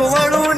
કોવળું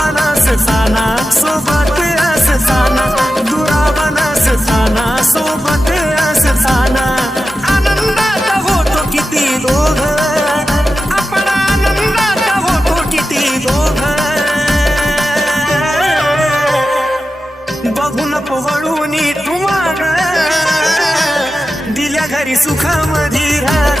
तरी सुखामधी राग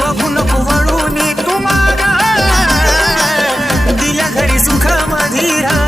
बघू नको वळून तू माग दिल्या घरी सुखामधी राग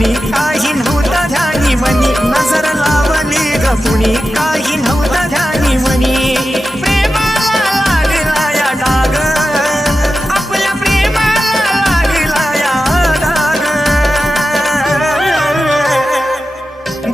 कुणी काही नव्हता ध्यानी मनी नजर लावली ग कुणी. काही नव्हता ध्यानी मनी प्रेमाला लागला या डाग. आपल्या प्रेमाला लागला या डाग.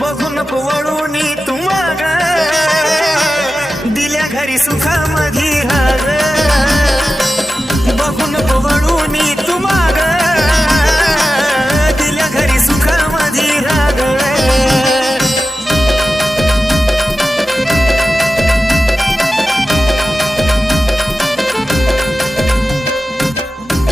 बघून तू माग. दिल्या घरी सुखा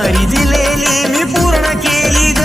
वचने दिलेली मी पूर्ण केली ग.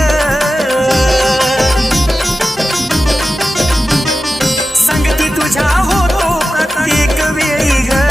संगती तुझ्या होतो प्रत्येक वेळी ग.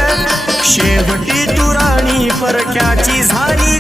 शेवटी तुराणी परक्याची झाली.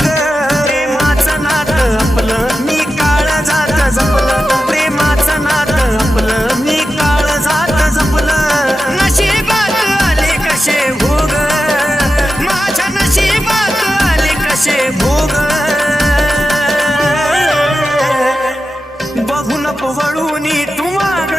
बघून वळून तू माग.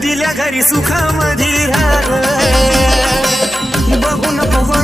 दिल्या घरी सुखामधी राग. बघून वळून